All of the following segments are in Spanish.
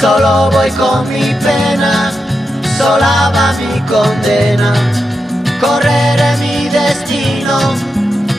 Solo voy con mi pena, sola va mi condena. Correré mi destino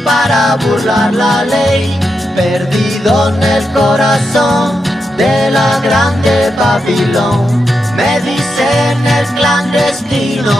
para burlar la ley, perdido en el corazón de la grande Babilón. Me dicen el clandestino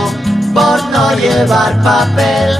por no llevar papel.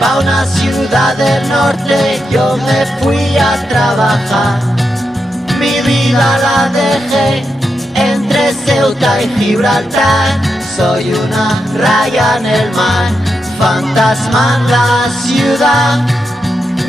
Pa' una ciudad del norte yo me fui a trabajar. Mi vida la dejé entre Ceuta y Gibraltar. Soy una raya en el mar, fantasma en la ciudad.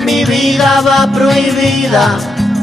Mi vida va prohibida,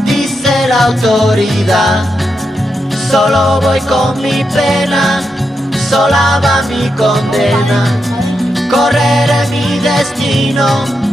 dice la autoridad. Solo voy con mi pena, sola va mi condena. Correré mi destino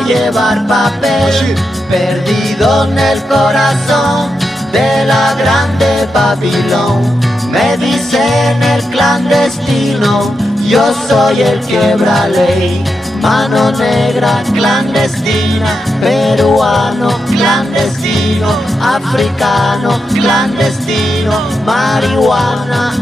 llevar papel, perdido en el corazón de la grande Babilón. Me dicen el clandestino, yo soy el quebra ley. Mano negra clandestina, peruano clandestino, africano clandestino, marihuana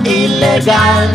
ilegal.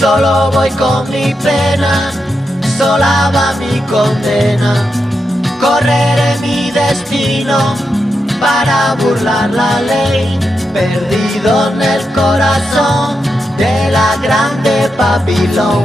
Solo voy con mi pena, sola va mi condena. Correré mi destino para burlar la ley, perdido en el corazón de la grande Babilón.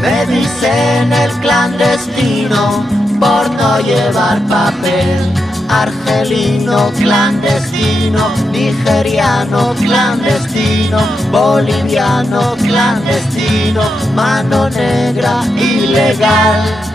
Me dicen el clandestino por no llevar papel Argelino clandestino, nigeriano clandestino, boliviano clandestino, mano negra ilegal.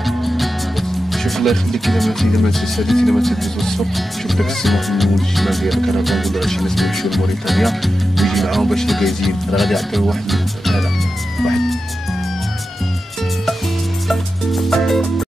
شوف الله يخليك الا ما الا ما تساليت الا ما تدوز الصبح شوف داك السماح من اول الجمال ديال الكرفان ولا شي ناس يمشيو لموريتانيا ويجي معاهم باش الكازين راه غادي يعطيو واحد هذا